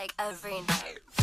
like every night.